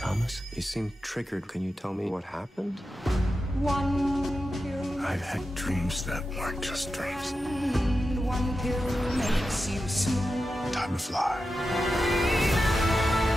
Thomas, you seem triggered. Can you tell me what happened? One pill, I've had dreams that weren't just dreams. one pill makes you smooth. Time to fly.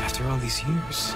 After all these years,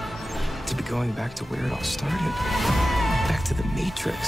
to be going back to where it all started, back to the Matrix.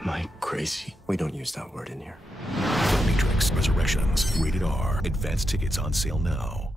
Am I crazy? We don't use that word in here. The Matrix Resurrections. Rated R. Advanced tickets on sale now.